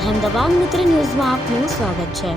અહેમદાબાદ મિત્ર ન્યૂઝમાં આપનું સ્વાગત છે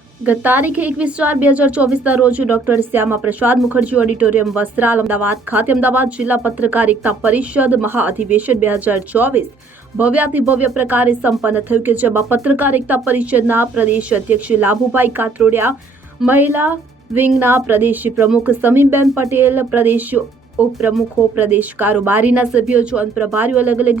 ગત તારીખ એકવીસ ચાર બે હજાર ચોવીસના રોજ ડોક્ટર શ્યામા પ્રસાદ મુખર્જી ઓડિટોરિયમ વસ્ત્રાલ અમદાવાદ ખાતે અમદાવાદ જિલ્લા પત્રકાર એકતા પરિષદ મહાઅધિવેશન બે હજાર ચોવીસ ભવ્યાતિ ભવ્ય પ્રકારે સંપન્ન થયું કે જેમાં પત્રકાર એકતા પરિષદના પ્રદેશ અધ્યક્ષ લાભુભાઈ કાત્રોડિયા મહિલા વિંગના પ્રદેશ પ્રમુખ સમીમબેન પટેલ પ્રદેશ ઉપપ્રમુખો, પ્રદેશ કારોબારીના સભ્યો જોન પ્રભારીઓ અલગ અલગ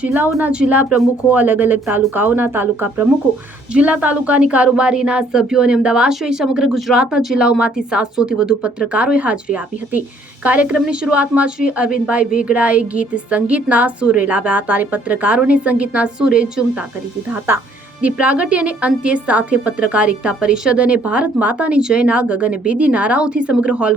જિલ્લાઓના જિલ્લા પ્રમુખો, અલગ અલગ તાલુકાઓના તાલુકા પ્રમુખો, જિલ્લા તાલુકાની કારોબારીના સભ્યો અને અમદાવાદ સહિત સમગ્ર ગુજરાતના જિલ્લાઓમાંથી સાતસોથી વધુ પત્રકારોએ હાજરી આપી હતી. કાર્યક્રમની શરૂઆતમાં શ્રી અરવિંદભાઈ વેગડાએ ગીત સંગીતના સુરે લાવ્યા અને પત્રકારોને સંગીતના સુરે ઝૂમતા કરી દીધા હતા. દીપ પ્રાગટ્ય અને અંત્ય સાથે પત્રકાર એકતા પરિષદ અને ભારત માતાની જયના ગગનભેદી નારાઓથી સમગ્ર હોલ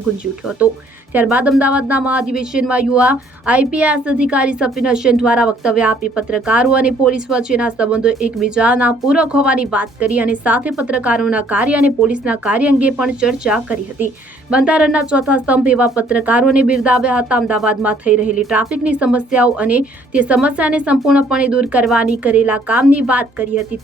ગુંજી ઉઠ્યો હતો. ત્યારબાદ અમદાવાદના મહાધિવેશનમાં યુવા આઈપીએસ અધિકારી સફીન હસેન દ્વારા વક્તવ્ય આપી પત્રકારો અને પોલીસ વચ્ચેના સંબંધો એકબીજાના પૂરક હોવાની વાત કરી અને સાથે પત્રકારોના કાર્ય અને પોલીસના કાર્ય અંગે પણ ચર્ચા કરી હતી. બંધારણના ચોથા સ્તંભ એવા પત્રકારોને બિરદાવ્યા હતા. અમદાવાદમાં થઈ રહેલી ટ્રાફિકની સમસ્યાઓ અને તે સમસ્યાને સંપૂર્ણપણે દૂર કરવાની કરેલા કામની વાત કરી હતી.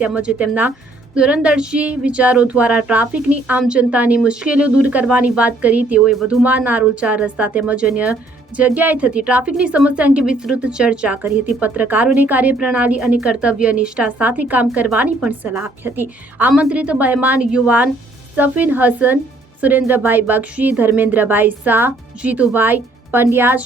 તેમજ તેમના દૂરંદર્શી વિચારો દ્વારા ટ્રાફિકની આમ જનતાની મુશ્કેલીઓ દૂર કરવાની વાત કરી, તેઓએ વધુમાં નારોલ ચાર રસ્તા તેમજ અન્ય જગ્યાએ થતી ટ્રાફિકની સમસ્યા અંગે વિસ્તૃત ચર્ચા કરી હતી. પત્રકારોની કાર્યપ્રણાલી અને કર્તવ્ય નિષ્ઠા સાથે કામ કરવાની પણ સલાહ આપી હતી. આમંત્રિત મહેમાન યુવાન Safin Hasan, Surendrabhai Bakshi, Dharmendrabhai Shah, Jitubhai Pandya,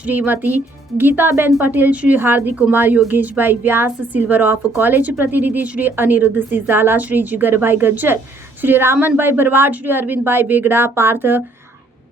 Shrimati Gitaben Patel, Shri Hardik Kumar, Yogeshbhai Vyas, silver of college પ્રતિનિધિ શ્રી અનિરુદ્ધ સિઝાલા, શ્રી જીગરભાઈ ગજ્જર, શ્રી રામનભાઈ ભરવાડ, શ્રી અરવિંદભાઈ વેગડા, પાર્થ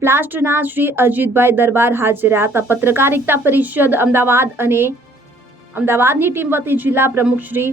પ્લાસ્ટના, શ્રી અજીતભાઈ દરબાર હાજર હતા. પત્રકારિતા પરિષદ અમદાવાદ અને અમદાવાદની ટીમ વતી જિલ્લા પ્રમુખ શ્રી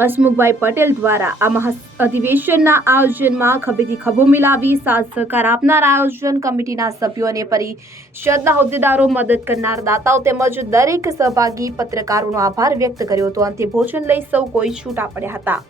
હસમુખભાઈ પટેલ દ્વારા આ મહા અધિવેશનના આયોજનમાં ખભેથી ખભો મિલાવી સાથ સહકાર આપનાર આયોજન કમિટીના સભ્યો અને પરિષદના હોદ્દેદારો મદદ કરનાર દાતાઓ તેમજ દરેક સહભાગી પત્રકારોનો આભાર વ્યક્ત કર્યો હતો. અંતે ભોજન લઈ સૌ કોઈ છૂટા પડ્યા હતા.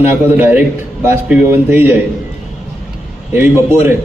નાખો તો ડાયરેક્ટ બાષ્પીભવન થઈ જાય. એવી બપોરે.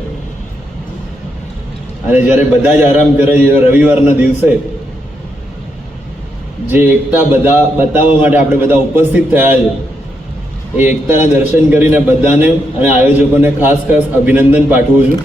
અને જ્યારે બધા જ આરામ કરે છે, રવિવારના દિવસે જે એકતા બધા બતાવવા માટે આપણે બધા ઉપસ્થિત થયા છે, એ એકતાના દર્શન કરીને બધાને અને આયોજકોને ખાસ ખાસ અભિનંદન પાઠવું છું.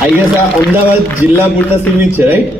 આઈ ગેસ આ અમદાવાદ જિલ્લા પૂરતા સીમિત છે રાઈટ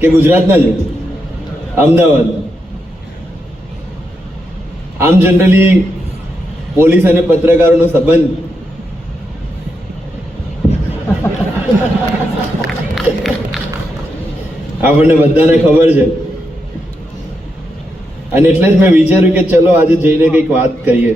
કે ગુજરાતના જ? અમદાવાદ. આમ જનરલી પોલીસ અને પત્રકારોનો સંબંધ આપણને બધાને ખબર છે. અને એટલે જ મેં વિચાર્યું કે ચલો આજે જઈને કંઈક વાત કરીએ.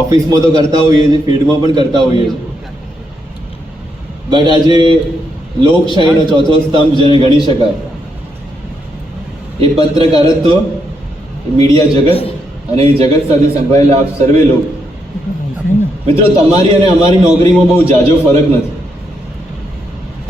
ઓફિસમાં તો કરતા હોઈએ છીએ ફિલ્ડમાં પણ કરતા હોઈએ છીએ. બટ આજે લોકશાહીનો ચોથો સ્તંભ જેને ગણી શકાય. એ પત્રકારત્વ મીડિયા જગત અને એ જગત સાથે સંકળાયેલા આપ સર્વે લોકો. મિત્રો તમારી અને અમારી નોકરીમાં બહુ જાજો ફરક નથી.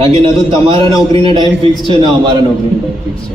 કારણ કે ન તો તમારા નોકરીનો ટાઈમ ફિક્સ છે, ન અમારા નોકરીનો ટાઈમ ફિક્સ છે.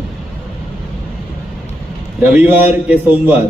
રવિવાર કે સોમવાર,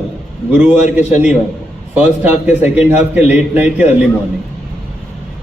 ગુરુવાર કે શનિવાર ફર્સ્ટ હાફ કે સેકન્ડ હાફ કે લેટ નાઇટ કે અર્લી મોર્નિંગ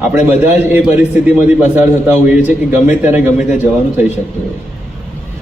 આપણે બધા જ એ પરિસ્થિતિમાંથી પસાર થતા હોઈએ છીએ કે ગમે ત્યારે ગમે ત્યાં જવાનું થઈ શકતું હોય.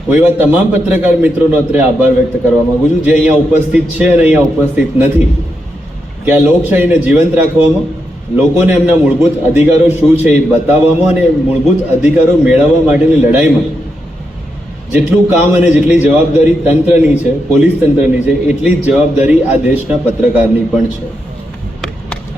હું એવા તમામ પત્રકાર મિત્રોનો અત્રે આભાર વ્યક્ત કરવા માગું છું. જે અહીંયા ઉપસ્થિત છે અને અહીંયા ઉપસ્થિત નથી, કે આ લોકશાહીને જીવંત રાખવામાં લોકોને એમના મૂળભૂત અધિકારો શું છે એ બતાવવામાં અને મૂળભૂત અધિકારો મેળવવા માટેની લડાઈમાં. જેટલું કામ અને જેટલી જવાબદારી તંત્રની છે, પોલીસ તંત્રની છે, એટલી જ જવાબદારી આ દેશના પત્રકારની પણ છે.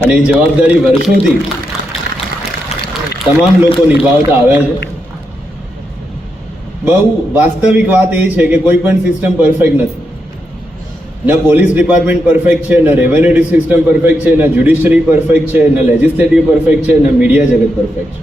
અને એ જવાબદારી વર્ષોથી તમામ લોકો નિભાવતા આવ્યા છે. બહુ વાસ્તવિક વાત એ છે કે કોઈ પણ સિસ્ટમ પરફેક્ટ નથી. ન પોલીસ ડિપાર્ટમેન્ટ પરફેક્ટ છે, ના રેવન્યુ સિસ્ટમ પરફેક્ટ છે, ન જ્યુડિશરી પરફેક્ટ છે, ના લેજિસ્લેટિવ પરફેક્ટ છે, ના મીડિયા જગત પરફેક્ટ છે.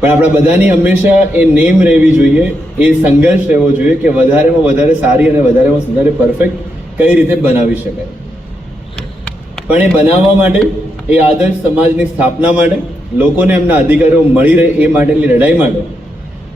પણ આપણા બધાની હંમેશા એ નેમ રહેવી જોઈએ, એ સંઘર્ષ રહેવો જોઈએ કે વધારેમાં વધારે સારી અને વધારેમાં વધારે પરફેક્ટ કઈ રીતે બનાવી શકાય. પણ એ બનાવવા માટે, એ આદર્શ સમાજની સ્થાપના માટે, લોકોને એમના અધિકારો મળી રહે એ માટેની લડાઈ માટે,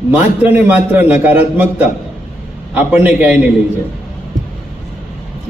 માત્ર ને માત્ર નકારાત્મકતા આપણને ક્યાંય નહીં લઈ જાય.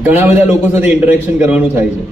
ઘણા બધા લોકો સાથે ઇન્ટરેક્શન કરવાનું થાય છે.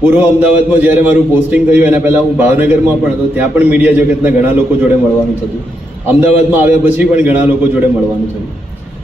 પૂર્વ અમદાવાદમાં જ્યારે મારું પોસ્ટિંગ થયું, એના પહેલાં હું ભાવનગરમાં પણ હતો, ત્યાં પણ મીડિયા જગતના ઘણા લોકો જોડે મળવાનું થતું. અમદાવાદમાં આવ્યા પછી પણ ઘણા લોકો જોડે મળવાનું થયું.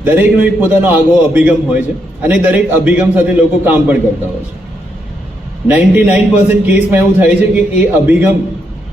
દરેકનો એક પોતાનો આગવો અભિગમ હોય છે અને દરેક અભિગમ સાથે લોકો કામ પણ કરતા હોય છે. નાઇન્ટી નાઇન પર્સન્ટ કેસમાં એવું થાય છે કે એ અભિગમ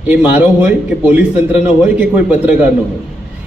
એ મારો હોય કે પોલીસ તંત્રનો હોય કે કોઈ પત્રકારનો હોય.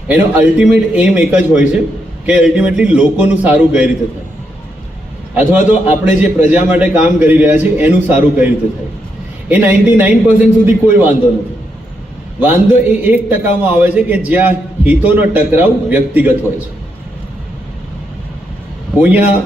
એનો અલ્ટિમેટ એમ એક જ હોય છે કે અલ્ટિમેટલી લોકોનું સારું કઈ રીતે થાય. અથવા તો આપણે જે પ્રજા માટે કામ કરી રહ્યા છીએ, એનું સારું કઈ રીતે થાય? એ નાઇન્ટી નાઇન પર્સન્ટ સુધી કોઈ વાંધો નથી. વાંધો એ એક ટકામાં આવે છે કે જ્યાં હિતોનો ટકરાવ વ્યક્તિગત હોય છે. હું અહીંયા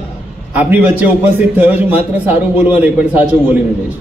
આપની વચ્ચે ઉપસ્થિત થયો છું, માત્ર સારું બોલવા નહીં, પણ સાચું બોલીને જઈશ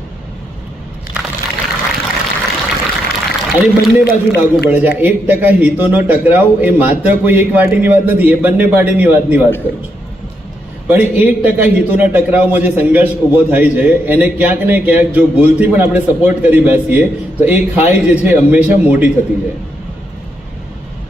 અને બંને બાજુ લાગુ પડે છે. એક ટકા હિતોનો ટકરાવ એ માત્ર કોઈ એક પાર્ટીની વાત નથી, એ બંને પાર્ટીની વાતની વાત કરું છું. પણ એક ટકા હિતોના ટકરાવમાં જે સંઘર્ષ ઊભો થાય છે, એને ક્યાંક ને ક્યાંક જો ભૂલથી પણ આપણે સપોર્ટ કરી બેસીએ, તો એ ખાઈ જે છે, હંમેશા મોટી થતી જાય.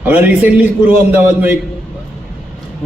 હમણાં રિસેન્ટલી પૂર્વ અમદાવાદમાં એક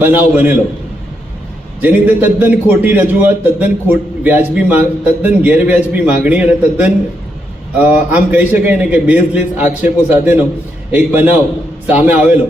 બનાવ બનેલો. જેની અંદર તદ્દન ખોટી રજૂઆત, તદ્દન ખોટ વ્યાજબી માંગ, તદ્દન ગેરવ્યાજબી માગણી અને તદ્દન આમ કહી શકાય ને કે બેઝલેસ આક્ષેપો સાથેનો એક બનાવ સામે આવેલો.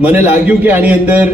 મને લાગ્યું કે આની અંદર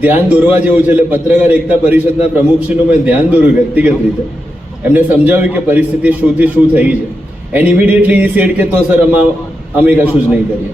ધ્યાન દોરવા જેવું છે એટલે પત્રકાર એકતા પરિષદના પ્રમુખશ્રીનું મેં ધ્યાન દોર્યું વ્યક્તિગત રીતે. એમને સમજાવ્યું કે પરિસ્થિતિ શુંથી શું થઈ છે. એન્ડ ઇમિડિયેટલી ઈ સેડ કે તો સર, આમાં અમે કશું જ નહીં કરીએ.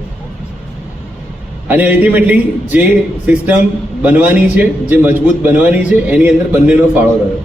અને અલ્ટિમેટલી જે સિસ્ટમ બનવાની છે, જે મજબૂત બનવાની છે, એની અંદર બંનેનો ફાળો રહ્યો.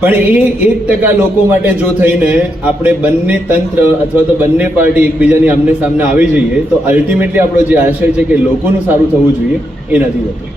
પણ એ એક ટકા લોકો માટે જો થઈને આપણે બંને તંત્ર અથવા તો બંને પાર્ટી એકબીજાની આમને સામને આવી જઈએ, તો અલ્ટિમેટલી આપણો જે આશય છે કે લોકોનું સારું થવું જોઈએ, એ નથી થતું.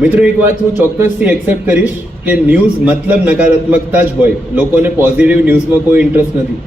મિત્રો, એક વાત હું ચોક્કસથી એક્સેપ્ટ કરીશ કે ન્યૂઝ મતલબ નકારાત્મકતા જ હોય. લોકોને પોઝિટિવ ન્યૂઝમાં કોઈ ઇન્ટરેસ્ટ નથી.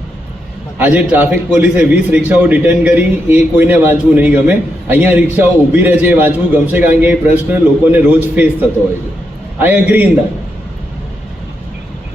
આજે ટ્રાફિક પોલીસે વીસ રિક્ષાઓ ડિટેન કરી, એ કોઈને વાંચવું નહીં ગમે. અહીંયા રિક્ષાઓ ઊભી રહે છે એ વાંચવું ગમશે કારણ કે એ પ્રશ્ન લોકોને રોજ ફેસ થતો હોય છે. I agree in that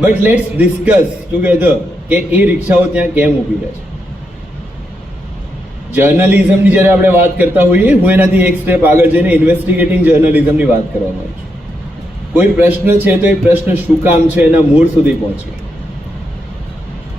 but let's discuss together કે એ રિક્ષાઓ ત્યાં કેમ ઊભી રહે છે. જર્નલિઝમની જ્યારે આપણે વાત કરતા હોઈએ, હું એનાથી એક સ્ટેપ આગળ જઈને ઇન્વેસ્ટિગેટિંગ જર્નલિઝમની વાત કરવા માંગુ છું. કોઈ પ્રશ્ન છે તો એ પ્રશ્ન શું કામ છે એના મૂળ સુધી પહોંચીએ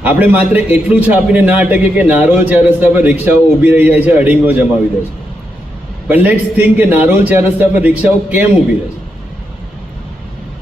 આપણે માત્ર એટલું છાપીને ના અટકીએ કે નારોલ ચાર રસ્તા પર રિક્ષાઓ ઊભી રહી જાય છે અડિંગો જમાવી દે છે. પણ લેટ્સ થિંક કે નારોલ ચાર રસ્તા પર રિક્ષાઓ કેમ ઊભી રહે છે?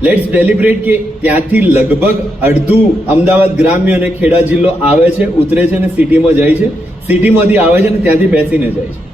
લેટ્સ ડેલિબ્રેટ કે ત્યાંથી લગભગ અડધું અમદાવાદ ગ્રામ્ય અને ખેડા જિલ્લો આવે છે, ઉતરે છે અને સિટીમાં જાય છે. સિટીમાંથી આવે છે અને ત્યાંથી બેસીને જાય છે.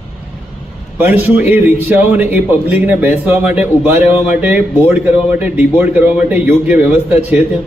પણ શું એ રિક્ષાઓ અને એ પબ્લિકને બેસવા માટે, ઊભા રહેવા માટે બોર્ડ કરવા માટે ડીબોર્ડ કરવા માટે યોગ્ય વ્યવસ્થા છે ત્યાં?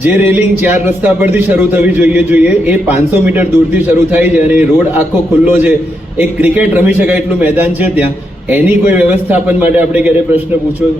જે રેલિંગ ચાર રસ્તા પરથી શરૂ થવી જોઈએ જોઈએ. એ પાંચસો મીટર દૂરથી શરૂ થાય છે અને રોડ આખો ખુલ્લો છે. એક ક્રિકેટ રમી શકાય એટલું મેદાન છે ત્યાં. એની કોઈ વ્યવસ્થાપન માટે આપણે ક્યારે પ્રશ્ન પૂછ્યો?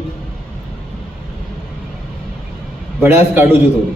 ભડાસ કાઢું છું થોડું.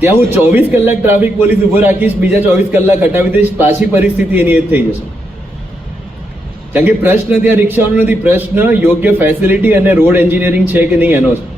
ત્યાં હું ચોવીસ કલાક ટ્રાફિક પોલીસ ઊભો રાખીશ, બીજા ચોવીસ કલાક હટાવી દઈશ, પાછી પરિસ્થિતિ એની એ થઈ જશે. કારણ કે પ્રશ્ન ત્યાં રિક્ષાનો નથી, પ્રશ્ન યોગ્ય ફેસિલિટી અને રોડ એન્જિનિયરિંગ છે કે નહીં એનો છે.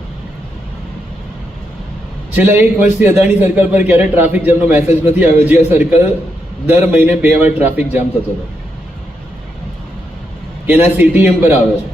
છેલ્લા એક વર્ષથી અદાણી સર્કલ પર ક્યારે ટ્રાફિક જામનો મેસેજ નથી આવ્યો? જે સર્કલ દર મહિને બે વાર ટ્રાફિક જામ થતો હતો. એના સીટીએમ પર આવે છે.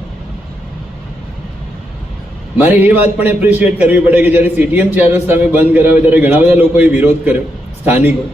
મારે એ વાત પણ એપ્રિશિએટ કરવી પડે કે જ્યારે સીટીએમ ચાર અમે બંધ કરાવે ત્યારે ઘણા બધા લોકોએ વિરોધ કર્યો, સ્થાનિકો.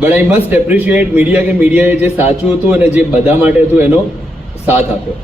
But I must appreciate media કે મીડિયાએ જે સાચું હતું અને જે બધા માટે હતું એનો સાથ આપ્યો.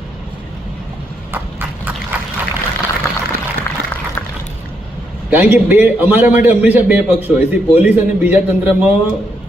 કારણ કે બે, અમારા માટે હંમેશા બે પક્ષો છે પોલીસ અને બીજા તંત્રમાં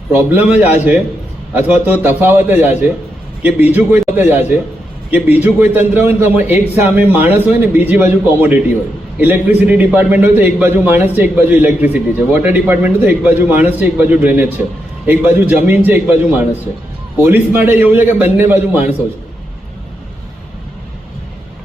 પ્રોબ્લેમ જ આ છે, અથવા તો તફાવત જ આ છે, કે બીજું કોઈ તફાવત જ આ છે, કે બીજું કોઈ તંત્ર હોય ને તો એક સામે માણસ હોય ને બીજી બાજુ કોમોડિટી હોય. ઇલેક્ટ્રિસિટી ડિપાર્ટમેન્ટ હોય તો એક બાજુ માણસ છે, એક બાજુ ઇલેક્ટ્રિસિટી છે. વોટર ડિપાર્ટમેન્ટ તો એક બાજુ માણસ છે, એક બાજુ ડ્રેનેજ છે. એક બાજુ જમીન છે, એક બાજુ માણસ છે. પોલીસ માટે એવું છે કે બંને બાજુ માણસો છે.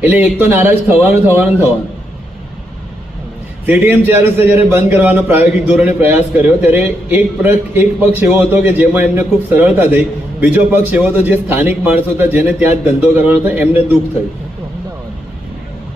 એટલે એક તો નારાજ થવાનું થવાનું થવાનું. સીટીએમ રસ્તે જ્યારે બંધ કરવાનો પ્રાયોગિક ધોરણે પ્રયાસ કર્યો, ત્યારે એક એક પક્ષ એવો હતો કે જેમાં એમને ખૂબ સરળતા થઈ. બીજો પક્ષ એવો હતો જે સ્થાનિક માણસો હતા, જેને ત્યાં જ ધંધો કરવાનો હતો, એમને દુઃખ થયું.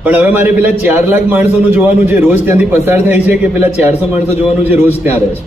પણ હવે મારે પેલા ચાર લાખ માણસોનું જોવાનું જે રોજ ત્યાંથી પસાર થાય છે, કે પેલા ચારસો માણસો જોવાનું જે રોજ ત્યાં રહે છે?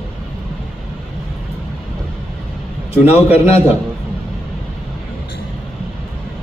ચુનાવ કરના હતા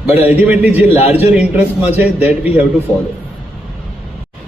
બટ અલ્ટિમેટલી જે લાર્જર ઇન્ટરેસ્ટમાં છે that we have to follow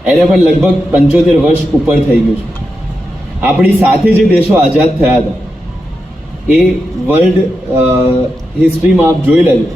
એને પણ લગભગ પંચોતેર વર્ષ ઉપર થઈ ગયું છે. આપણી સાથે જે દેશો આઝાદ થયા હતા, એ વર્લ્ડ હિસ્ટ્રીમાં આપ જોઈ લેજો.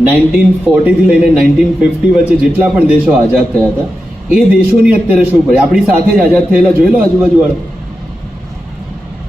નાઇન્ટીન ફોર્ટીથી લઈને નાઇન્ટીન ફિફ્ટી વચ્ચે જેટલા પણ દેશો આઝાદ થયા હતા, એ દેશોની અત્યારે શું પડે આપણી સાથે જ આઝાદ થયેલા જોઈ લો આજુબાજુવાળો.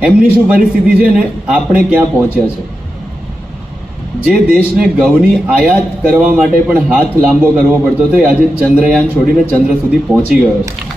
એમની શું પરિસ્થિતિ છે ને? આપણે ક્યાં પહોંચ્યા છે? જે દેશને ઘઉંની આયાત કરવા માટે પણ હાથ લાંબો કરવો પડતો હતો, એ આજે ચંદ્રયાન છોડીને ચંદ્ર સુધી પહોંચી ગયો છે.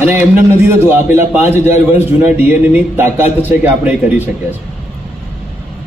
અને એમને નથી થતું, આ પેલા પાંચ હજાર વર્ષ જૂના DNA ની તાકાત છે કે આપણે એ કરી શક્યા છે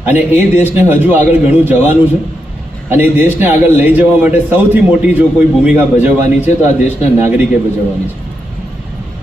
અને એ દેશને હજુ આગળ ઘણું જવાનું છે. અને એ દેશને આગળ લઈ જવા માટે સૌથી મોટી જો કોઈ ભૂમિકા ભજવવાની છે, તો આ દેશના નાગરિકે ભજવવાની છે.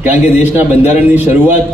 કારણ કે દેશના બંધારણની શરૂઆત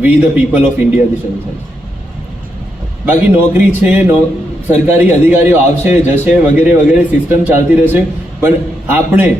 વી ધ પીપલ ઓફ ઇન્ડિયાથી શરૂ થાય છે. બાકી નોકરી છે સરકારી અધિકારીઓ આવશે, જશે, વગેરે વગેરે સિસ્ટમ ચાલતી રહેશે. પણ આપણે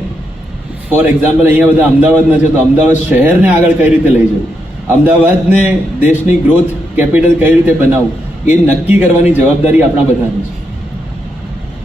ફોર એક્ઝામ્પલ અહીંયા બધા અમદાવાદના છે, તો અમદાવાદ શહેરને આગળ કઈ રીતે લઈ જવું? અમદાવાદને દેશની ગ્રોથ કેપિટલ કઈ રીતે બનાવવું? એ નક્કી કરવાની જવાબદારી આપણા બધાની છે.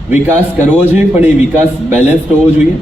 વિકાસ કરવો જોઈએ પણ એ વિકાસ બેલેન્સ્ડ હોવો જોઈએ.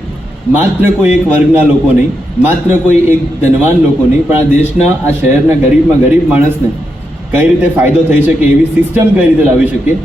માત્ર કોઈ એક વર્ગના લોકો નહીં, માત્ર કોઈ એક ધનવાન લોકો નહીં, પણ આ દેશના, આ શહેરના ગરીબમાં ગરીબ માણસને કઈ રીતે ફાયદો થઈ શકે એવી સિસ્ટમ કઈ રીતે લાવી શકીએ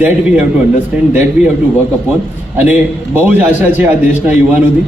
that we have to understand that we have to work upon અને બહુ જ આશા છે આ દેશના યુવાનોથી,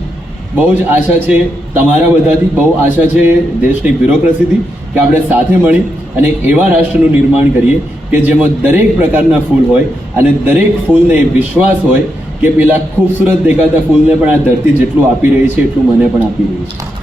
બહુ જ આશા છે તમારા બધાથી, બહુ આશા છે દેશની બ્યુરોક્રસીથી કે આપણે સાથે મળી અને એવા રાષ્ટ્રનું નિર્માણ કરીએ કે જેમાં દરેક પ્રકારના ફૂલ હોય અને દરેક ફૂલને વિશ્વાસ હોય કે પેલા ખૂબસૂરત દેખાતા ફૂલને પણ આ ધરતી જેટલું આપી રહી છે, એટલું મને પણ આપી રહી છે.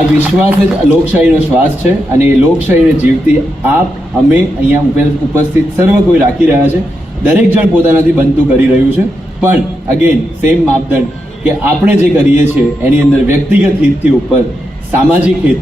આ વિશ્વાસ જ લોકશાહીનો શ્વાસ છે અને એ લોકશાહીને જીવતી આપ, અમે અહીંયા ઉપે- ઉપસ્થિત સર્વ કોઈ રાખી રહ્યા છે. દરેક જણ પોતાનાથી બનતું કરી રહ્યું છે. પણ અગેન સેમ માપદંડ કે આપણે જે કરીએ છીએ, એની અંદર વ્યક્તિગત હિતથી ઉપર, સામાજિક હિત,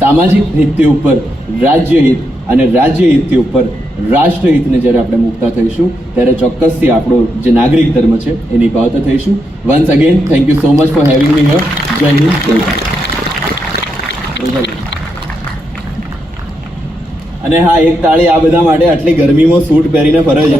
સામાજિક હિતથી ઉપર, રાજ્ય હિત અને રાજ્ય હિતથી ઉપર રાષ્ટ્રહિતને જ્યારે આપણે મુકતા થઈશું, ત્યારે ચોક્કસથી આપણો જે નાગરિક ધર્મ છે, એની ભાવતા થઈશું. Once again thank you so much for having me here જય હિન્દ, જય ભારત. અને હા, એક તાળી આ બધા માટે આટલી ગરમીમાં સૂટ પહેરીને ફરે છે.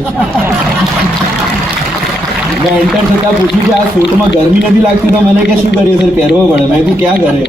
મેં એન્ટર થતા પૂછ્યું કે આ સૂટમાં ગરમી નથી લાગતી, તો મને કે શું કરીએ સર? પહેરવો પડે. મેં તું ક્યાં કરે?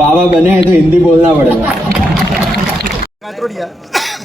બાબા બને તો હિન્દી બોલના પડે. કાતરોડિયા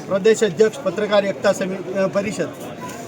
પ્રદેશ અધ્યક્ષ, પત્રકાર એકતા સમિતિ પરિષદ,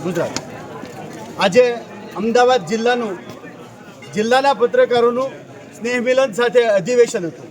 ગુજરાત. આજે અમદાવાદ જિલ્લાનું, જિલ્લાના પત્રકારોનું સ્નેહ મિલન સાથે અધિવેશન હતું.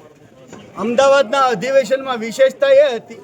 અમદાવાદના અધિવેશનમાં વિશેષતા એ હતી,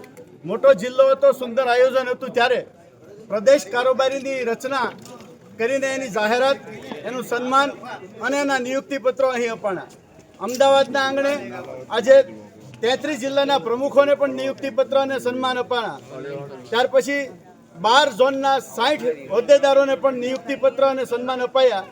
મોટો જિલ્લો હતો, સુંદર આયોજન હતું ત્યારે. પ્રદેશ કારોબારીની રચના કરીને એની જાહેરાત, એનું સન્માન અને એના નિયુક્તિપત્રો અહીં અપાણા અમદાવાદના આંગણે આજે તેત્રીસ જિલ્લાના પ્રમુખોને પણ નિયુક્તિપત્ર અને સન્માન અપાણા. ત્યાર પછી બાર ઝોનના સાઠ હોદ્દેદારોને પણ નિયુક્તિપત્ર અને સન્માન અપાયા.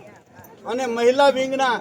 અને મહિલા વિંગના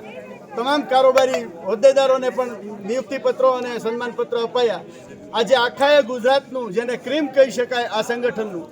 તમામ કારોબારી હોદ્દેદારોને પણ નિયુક્તિપત્રો અને સન્માનપત્ર અપાયા. આજે આખા ગુજરાતનું જેને ક્રીમ કહી શકાય આ સંગઠનનું.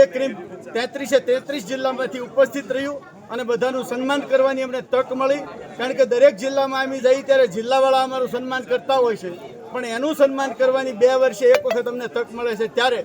એ ક્રીમ તેત્રીસે તેત્રીસ જિલ્લામાંથી ઉપસ્થિત રહ્યું અને બધાનું સન્માન કરવાની અમને તક મળી. કારણ કે દરેક જિલ્લામાં અમે જઈએ ત્યારે જિલ્લાવાળા અમારું સન્માન કરતા હોય છે. પણ એનું સન્માન કરવાની બે વર્ષે એક વખત અમને તક મળે છે ત્યારે.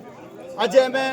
આજે અમે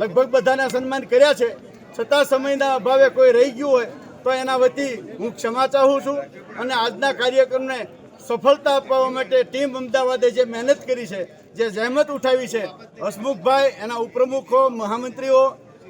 લગભગ બધાના સન્માન કર્યા છે. છતાં સમયના અભાવે કોઈ રહી ગયું હોય તો એના વતી હું ક્ષમા ચાહું છું અને આજના કાર્યક્રમને સફળતા અપાવવા માટે ટીમ અમદાવાદે જે મહેનત કરી છે, જે જહેમત ઉઠાવી છે, હસમુખભાઈ, એના ઉપપ્રમુખો, મહામંત્રીઓ,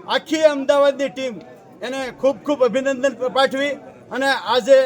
આખી અમદાવાદની ટીમ એને ખૂબ ખૂબ અભિનંદન પાઠવી અને આજે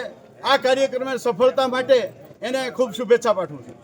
આ કાર્યક્રમે સફળતા માટે એને ખૂબ શુભેચ્છા પાઠવું છું.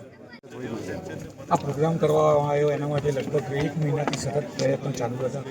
આ પ્રોગ્રામ કરવામાં આવ્યો, એના માટે લગભગ એક મહિનાથી સતત પ્રયત્નો ચાલુ હતા.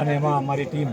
અને એમાં અમારી ટીમ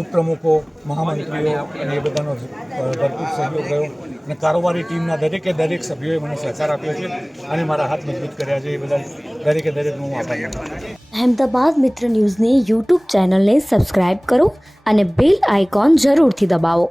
ઉપપ્રમુખો, મહામંત્રીઓ અને એ બધાનો ભરપૂર સહયોગ રહ્યો. અને કારોબારી ટીમના દરેકે દરેક સભ્યોએ મને સહકાર આપ્યો છે અને મારા હાથ મજબૂત કર્યા છે. એ બધા દરેકે દરેકનો હું આભારી અહેમદાબાદ મિત્ર ન્યૂઝની યુટ્યુબ ચેનલને સબસ્ક્રાઇબ કરો અને બેલ આઇકોન જરૂરથી દબાવો,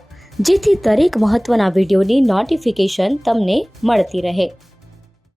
જેથી દરેક મહત્ત્વના વિડીયોની નોટિફિકેશન તમને મળતી રહે.